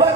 Je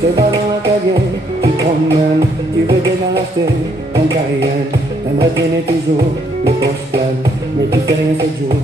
te vois dans la cayenne, tu promènes, tu veux bien l'acheter, ton carrière. T'aimerais traîner toujours le postal, mais tu fais rien sept jours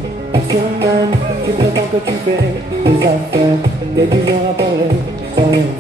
semaine. Tu prétends que tu fais des affaires, t'es du genre à parler sans rien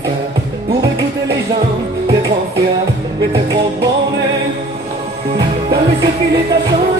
que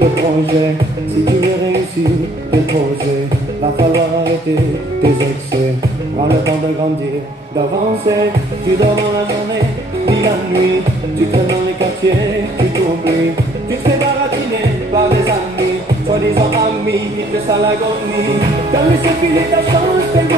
le projet. Si tu veux réussir, le projet, va falloir arrêter tes excès. Prends le temps de grandir, d'avancer. Tu dors dans la journée, puis la nuit. Tu traînes dans les quartiers, tu t'oublies. Tu te fais baratiner par les amis, soi-disant amis, de à l'agonie. T'as laissé filer ta chance,